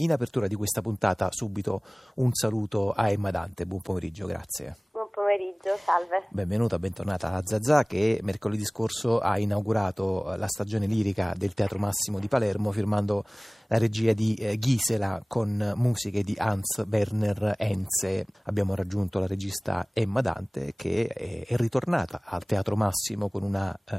In apertura di questa puntata subito un saluto a Emma Dante, buon pomeriggio, grazie. Buon pomeriggio, salve. Benvenuta, bentornata a Zazà che mercoledì scorso ha inaugurato la stagione lirica del Teatro Massimo di Palermo firmando la regia di eh, Gisela con musiche di Hans Werner Enze. Abbiamo raggiunto la regista Emma Dante che è, ritornata al Teatro Massimo con una uh,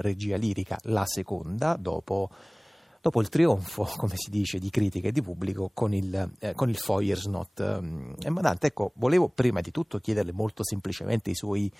regia lirica, la seconda, dopo dopo il trionfo, come si dice, di critica e di pubblico con il, eh, con il Feuersnot. E Madante, ecco, volevo prima di tutto chiederle molto semplicemente i suoi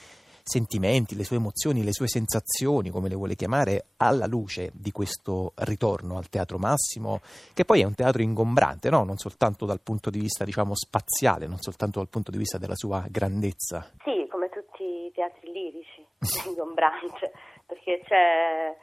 sentimenti, le sue emozioni, le sue sensazioni, come le vuole chiamare, alla luce di questo ritorno al Teatro Massimo, che poi è un teatro ingombrante, no? non soltanto dal punto di vista diciamo, spaziale, non soltanto dal punto di vista della sua grandezza. Sì, come tutti i teatri lirici, è ingombrante, perché c'è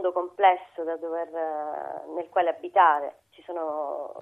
mondo complesso dover, eh, nel quale abitare, ci sono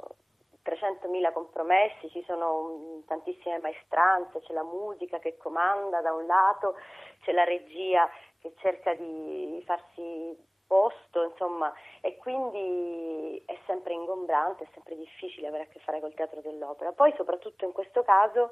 300.000 compromessi, ci sono tantissime maestranze, c'è la musica che comanda da un lato, c'è la regia che cerca di farsi posto, insomma, e quindi è sempre ingombrante, è sempre difficile avere a che fare col teatro dell'opera. Poi soprattutto in questo caso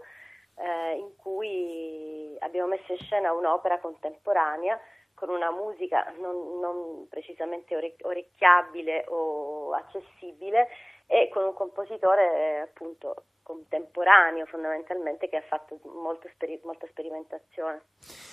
eh, in cui abbiamo messo in scena un'opera contemporanea con una musica non, non precisamente orecchiabile o accessibile e con un compositore appunto contemporaneo fondamentalmente che ha fatto molto molta sperimentazione.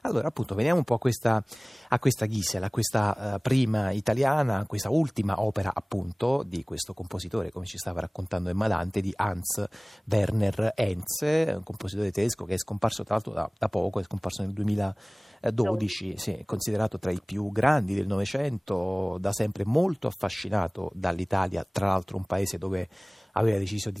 Allora appunto veniamo un po' a questa, a questa Gisela, a questa uh, prima italiana, questa ultima opera appunto di questo compositore come ci stava raccontando Emma Dante di Hans Werner Henze, un compositore tedesco che è scomparso tra l'altro da, da poco, è scomparso nel 2012, sì, considerato tra i più grandi del Novecento, da sempre molto affascinato dall'Italia, tra l'altro un paese dove aveva deciso di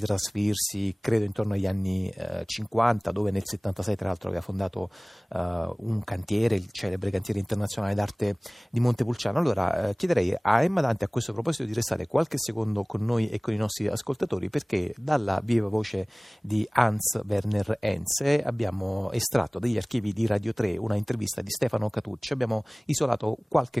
trasferirsi, credo, intorno agli anni eh, 50, dove nel 76 tra l'altro aveva fondato eh, un cantiere, il celebre cantiere internazionale d'arte di Montepulciano. Allora eh, chiederei a Emma Dante a questo proposito di restare qualche secondo con noi e con i nostri ascoltatori perché dalla viva voce di Hans Werner Henze abbiamo estratto dagli archivi di Radio 3 una intervista di Stefano Catucci, abbiamo isolato qualche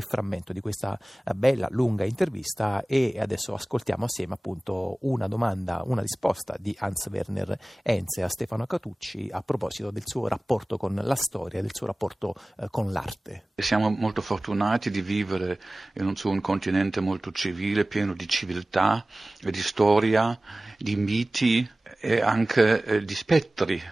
frammento di questa eh, bella, lunga intervista e adesso ascoltiamo assieme appunto una domanda domanda, una risposta di Hans Werner Enze a Stefano Catucci a proposito del suo rapporto con la storia, del suo rapporto eh, con l'arte. Siamo molto fortunati di vivere in un, su un continente molto civile, pieno di civiltà, di storia, di miti e anche eh, di spettri,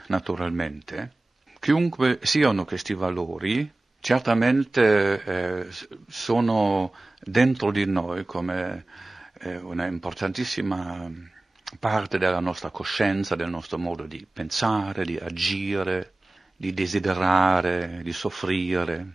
naturalmente. Chiunque siano questi valori, certamente eh, sono dentro di noi come eh, una importantissima parte della nostra coscienza, del nostro modo di pensare, di agire, di desiderare, di soffrire.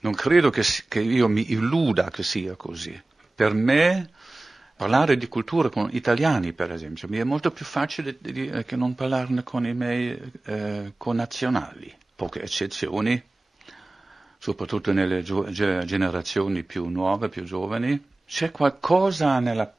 Non credo che, che io mi illuda che sia così. Per me parlare di cultura con italiani, per esempio, mi è molto più facile di, di, che non parlarne con i miei eh, connazionali. Poche eccezioni, soprattutto nelle gio- generazioni più nuove, più giovani. C'è qualcosa nella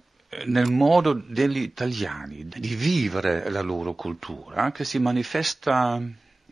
nel modo degli italiani di vivere la loro cultura, che si manifesta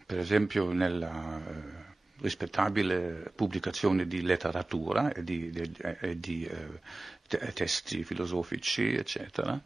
per esempio nella eh, rispettabile pubblicazione di letteratura e di, di, e di eh, testi filosofici, eccetera,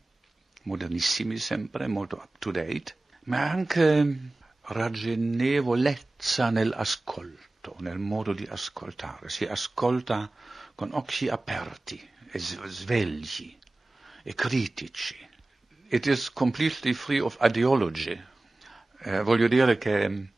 modernissimi sempre, molto up to date, ma anche ragionevolezza nell'ascolto, nel modo di ascoltare. Si ascolta con occhi aperti e svegli e critici. It is completely free of ideology. Eh, voglio dire che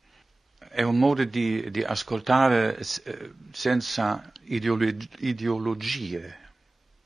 è un modo di, di ascoltare eh, senza ideologi- ideologie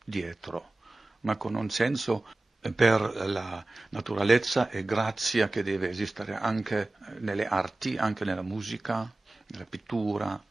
dietro, ma con un senso per la naturalezza e grazia che deve esistere anche nelle arti, anche nella musica, nella pittura,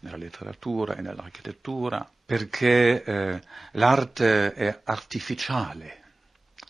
nella letteratura e nell'architettura, perché eh, l'arte è artificiale,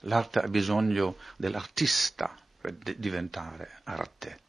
l'arte ha bisogno dell'artista per d- diventare arte.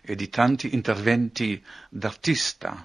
E di tanti interventi d'artista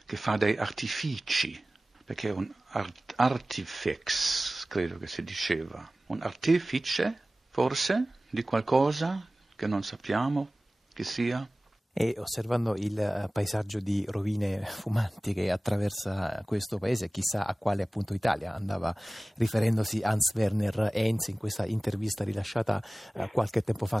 che fa dei artifici, perché è un art- artifex, credo che si diceva, un artefice forse di qualcosa che non sappiamo che sia E osservando il eh, paesaggio di rovine fumanti che attraversa questo paese, chissà a quale appunto Italia andava riferendosi Hans Werner Heinz in questa intervista rilasciata eh, qualche tempo fa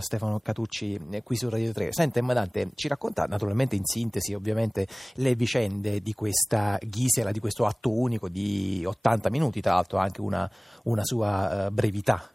Stefano Catucci eh, qui su Radio 3. Senta, Madante, ci racconta naturalmente in sintesi ovviamente le vicende di questa Gisela, di questo atto unico di 80 minuti, tra l'altro anche una, una sua brevità.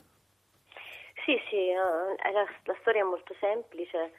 Sì, sì, la, la storia è molto semplice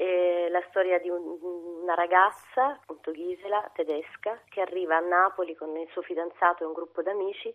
è la storia di un, una ragazza, appunto Gisela, tedesca, che arriva a Napoli con il suo fidanzato e un gruppo d'amici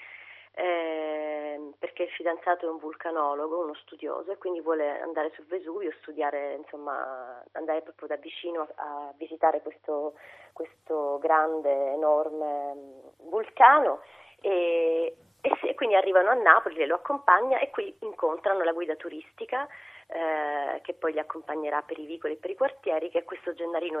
eh, perché il fidanzato è un vulcanologo, uno studioso e quindi vuole andare sul Vesuvio, studiare, insomma, andare proprio da vicino a, a visitare questo, questo, grande, enorme mm, vulcano. E, e, se, quindi arrivano a Napoli, lo accompagna e qui incontrano la guida turistica eh, che poi li accompagnerà per i vicoli e per i quartieri, che è questo Gennarino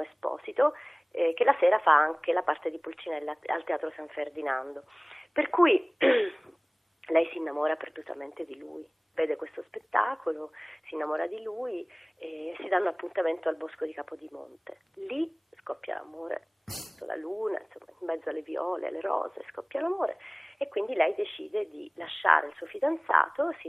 Esposito, eh, che la sera fa anche la parte di Pulcinella al Teatro San Ferdinando. Per cui lei si innamora perdutamente di lui, vede questo spettacolo, si innamora di lui e si danno appuntamento al bosco di Capodimonte. Lì scoppia l'amore, sotto la luna, insomma, in mezzo alle viole, alle rose, scoppia l'amore e quindi lei decide di lasciare il suo fidanzato, si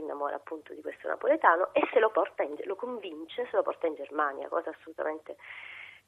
innamora appunto di questo napoletano e se lo, porta in, lo convince, se lo porta in Germania, cosa assolutamente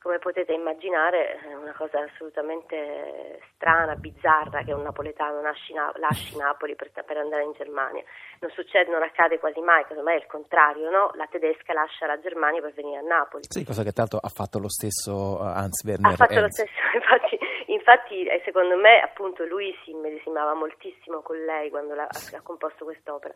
come potete immaginare è una cosa assolutamente strana, bizzarra che un napoletano lasci, lasci Napoli per, per, andare in Germania. Non succede, non accade quasi mai, casomai è il contrario, no? La tedesca lascia la Germania per venire a Napoli. Sì, cosa che l'altro ha fatto lo stesso uh, Hans Werner. Ha fatto Enz. lo stesso, infatti, infatti eh, secondo me appunto lui si immedesimava moltissimo con lei quando la, ha, composto quest'opera.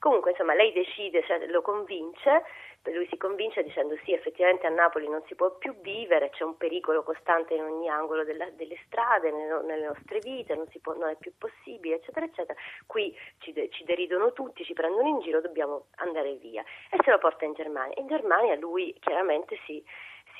Comunque insomma lei decide, cioè, lo convince lui si convince dicendo sì, effettivamente a Napoli non si può più vivere, c'è un pericolo costante in ogni angolo della, delle strade, nelle, nelle nostre vite, non, può, non, è più possibile, eccetera, eccetera. Qui ci, ci, deridono tutti, ci prendono in giro, dobbiamo andare via. E se lo porta in Germania. In Germania lui chiaramente si,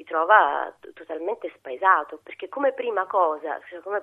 si trova totalmente spaesato, perché come prima cosa, cioè come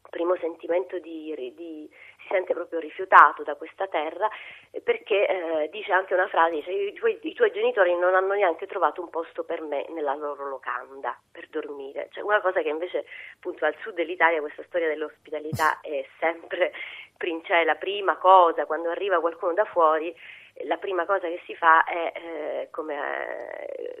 primo sentimento di, di, si sente proprio rifiutato da questa terra eh, perché eh, dice anche una frase, dice, I, tuoi, I, tuoi, genitori non hanno neanche trovato un posto per me nella loro locanda per dormire, cioè una cosa che invece appunto al sud dell'Italia questa storia dell'ospitalità è sempre cioè, la prima cosa quando arriva qualcuno da fuori la prima cosa che si fa è eh, come,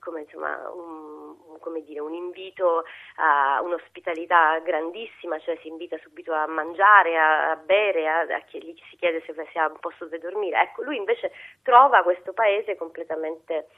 come, insomma, un, come dire, un, invito a un'ospitalità grandissima, cioè si invita subito a mangiare, a, a bere, a, a chi, gli si chiede se si ha un posto dove dormire. Ecco, lui invece trova questo paese completamente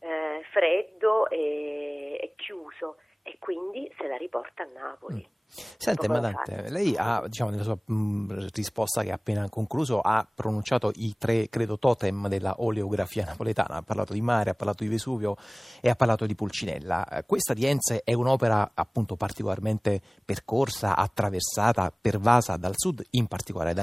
eh, freddo e, e chiuso e quindi se la riporta a Napoli. Mm. Sente, Madante, lei ha, diciamo, nella sua mh, mm, risposta che ha appena concluso, ha pronunciato i tre, credo, totem della oleografia napoletana. Ha parlato di mare, ha parlato di Vesuvio e ha parlato di Pulcinella. Questa di Enze è un'opera, appunto, particolarmente percorsa, attraversata, pervasa dal sud, in particolare da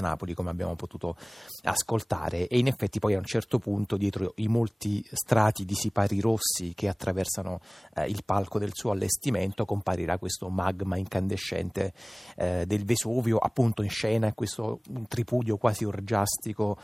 Napoli, come abbiamo potuto ascoltare. E in effetti poi a un certo punto, dietro i molti strati di sipari rossi che attraversano eh, il palco del suo allestimento, comparirà questo magma incandescente recente eh, del Vesuvio, appunto in scena questo tripudio quasi orgiastico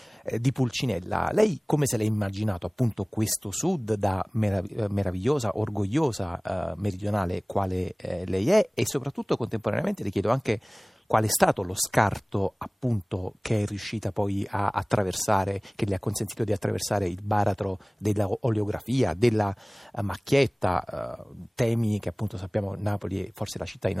eh, di Pulcinella. Lei come se l'ha immaginato appunto questo sud da merav- eh, meravigliosa, orgogliosa eh, meridionale quale eh, lei è e soprattutto contemporaneamente le chiedo anche qual è stato lo scarto appunto che è riuscita poi a attraversare, che le ha consentito di attraversare il baratro della oleografia, della uh, macchietta, uh, temi che appunto sappiamo Napoli è forse la città in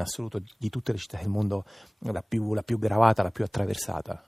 assoluto di tutte le città del mondo la più, la più gravata, la più attraversata.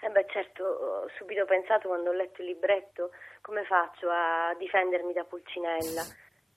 Eh beh certo, ho subito pensato quando ho letto il libretto come faccio a difendermi da Pulcinella.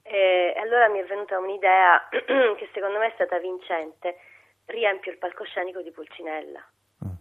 E allora mi è venuta un'idea che secondo me è stata vincente riempio il palcoscenico di Pulcinella. Mm.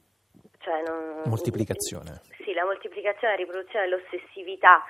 Cioè non, moltiplicazione. Sì, la moltiplicazione, la riproduzione, l'ossessività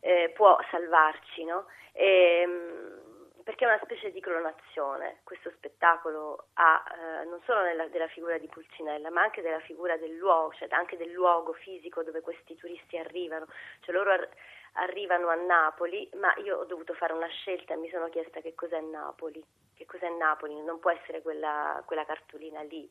eh, può salvarci, no? E, ehm, perché è una specie di clonazione, questo spettacolo ha eh, non solo nella, della figura di Pulcinella, ma anche della figura del luogo, cioè anche del luogo fisico dove questi turisti arrivano. Cioè loro ar- arrivano a Napoli, ma io ho dovuto fare una scelta e mi sono chiesta che cos'è Napoli che cos'è Napoli, non può essere quella, quella cartolina lì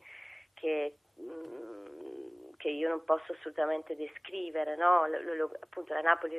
che, mm, che io non posso assolutamente descrivere, no? appunto la Napoli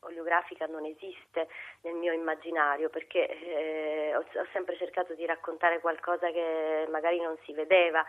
oleografica non esiste nel mio immaginario perché eh, ho, ho sempre cercato di raccontare qualcosa che magari non si vedeva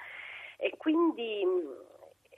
e quindi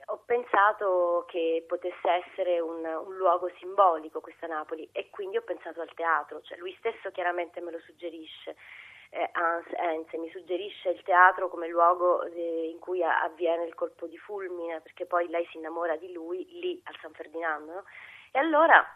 ho pensato che potesse essere un, un, luogo simbolico questa Napoli e quindi ho pensato al teatro, cioè lui stesso chiaramente me lo suggerisce. Eh, Hans Enze mi suggerisce il teatro come luogo eh, in cui avviene il colpo di fulmine perché poi lei si innamora di lui lì al San Ferdinando no? e allora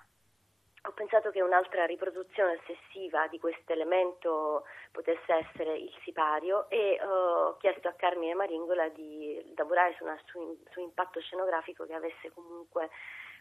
ho pensato che un'altra riproduzione ossessiva di questo elemento potesse essere il sipario e uh, ho chiesto a Carmine Maringola di lavorare su, una, su, su un impatto scenografico che avesse comunque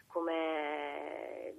come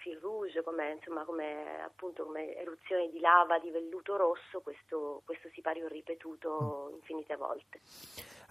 fil rouge, come, insomma, come, appunto, come eruzioni di lava di velluto rosso, questo, questo sipario ripetuto infinite volte.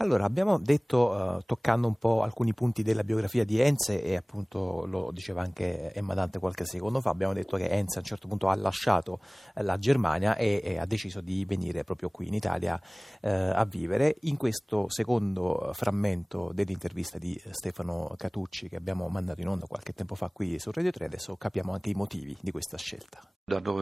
Allora, abbiamo detto, uh, toccando un po' alcuni punti della biografia di Enze, e appunto lo diceva anche Emma Dante qualche secondo fa, abbiamo detto che Enze a un certo punto ha lasciato la Germania e, e ha deciso di venire proprio qui in Italia uh, a vivere. In questo secondo frammento dell'intervista di Stefano Catucci che abbiamo mandato in onda qualche tempo fa qui su Radio 3, adesso capiamo anche i motivi di questa scelta. Da dove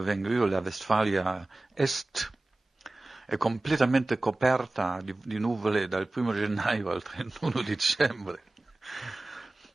vengo io, la Westfalia Est è completamente coperta di, di nuvole dal 1 gennaio al 31 dicembre.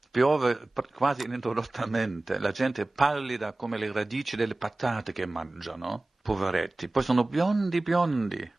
Piove quasi ininterrottamente, la gente è pallida come le radici delle patate che mangiano, poveretti. Poi sono biondi biondi,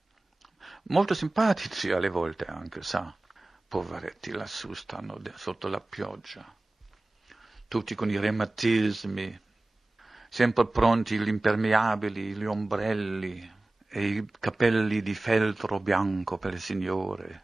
molto simpatici alle volte anche, sa. Poveretti lassù stanno sotto la pioggia, tutti con i reumatismi, sempre pronti gli impermeabili, gli ombrelli, e i capelli di feltro bianco per il Signore.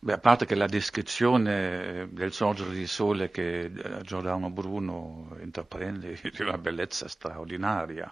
Beh, a parte che la descrizione del sorgere di sole che eh, Giordano Bruno intraprende è di una bellezza straordinaria,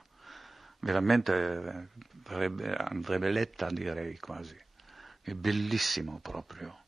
veramente andrebbe, andrebbe letta direi quasi, è bellissimo proprio.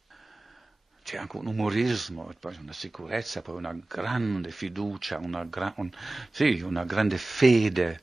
C'è anche un umorismo, una sicurezza, poi una grande fiducia, una, gra- un, sì, una grande fede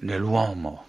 nell'uomo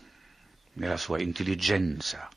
nella sua intelligenza,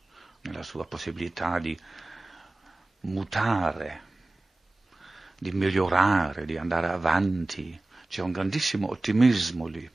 nella sua possibilità di mutare, di migliorare, di andare avanti. C'è un grandissimo ottimismo lì.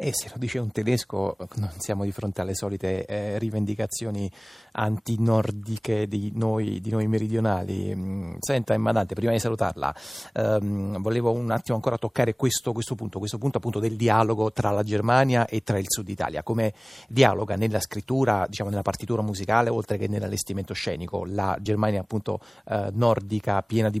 E se lo dice un tedesco, non siamo di fronte alle solite eh, rivendicazioni antinordiche di noi, di noi meridionali. Mm, senta, Emma Dante, prima di salutarla, ehm, volevo un attimo ancora toccare questo, questo, punto, questo punto appunto del dialogo tra la Germania e tra il Sud Italia. Come dialoga nella scrittura, diciamo nella partitura musicale, oltre che nell'allestimento scenico, la Germania appunto eh, nordica, piena di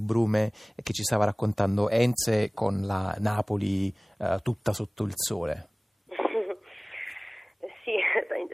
brume, che ci stava raccontando Enze, con la Napoli eh, tutta sotto il sole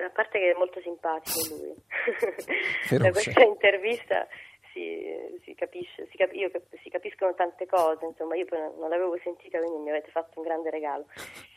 a parte che è molto simpatico lui, da questa intervista si, si capisce, si, cap- io, si, capiscono tante cose, insomma io poi non l'avevo sentita quindi mi avete fatto un grande regalo.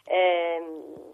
Ehm,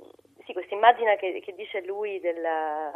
sì, questa immagine che, che, dice lui della,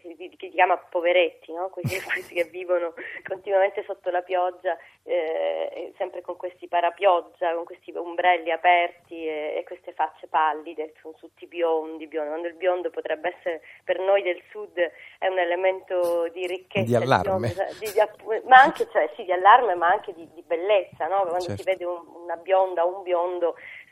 che, che chiama poveretti, no? questi, questi, che vivono continuamente sotto la pioggia, eh, sempre con questi parapioggia, con questi ombrelli aperti e, e, queste facce pallide, sono tutti biondi, biondi, quando il biondo potrebbe essere per noi del sud è un elemento di ricchezza, di allarme, di, di, ma anche cioè, sì, di allarme ma anche di, bellezza, no? quando certo. si vede un, una bionda o un biondo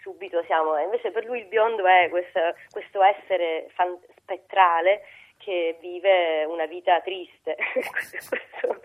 subito siamo, invece per lui il biondo è questo, questo essere fan, spettrale che vive una vita triste. questo,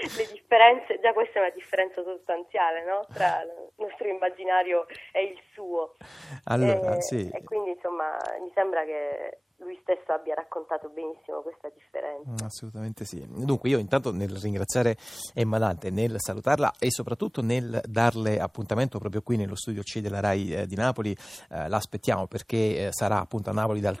le differenze, già questa è una differenza sostanziale no? tra il nostro immaginario e il suo. Allora, e, sì. e quindi insomma mi sembra che lui stesso abbia raccontato benissimo questa differenza. Mm, assolutamente sì. Dunque io intanto nel ringraziare Emma Dante, nel salutarla e soprattutto nel darle appuntamento proprio qui nello studio C della RAI eh, di Napoli, eh, l'aspettiamo perché eh, sarà appunto a Napoli dal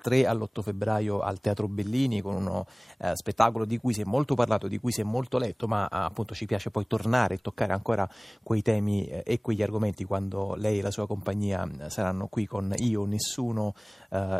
3 all'8 febbraio al Teatro Bellini con uno eh, spettacolo di cui si è molto parlato, di cui si è molto letto, ma appunto ci piace poi tornare e toccare ancora quei temi eh, e quegli argomenti quando lei e la sua compagnia eh, saranno qui con Io, Nessuno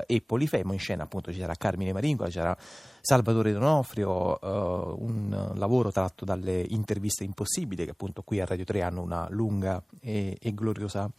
e Polifemo in scena appunto ci sarà Carmine Maringola, ci sarà Salvatore Donofrio, uh, un lavoro tratto dalle interviste impossibili che appunto qui a Radio 3 hanno una lunga e, e gloriosa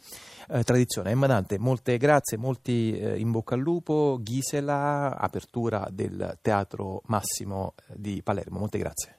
uh, tradizione. Emma Dante, molte grazie, molti uh, in bocca al lupo, Gisela, apertura del Teatro Massimo di Palermo, molte grazie.